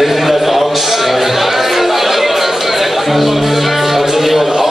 wenn vielleicht Angst. Äh, also jemand Angst?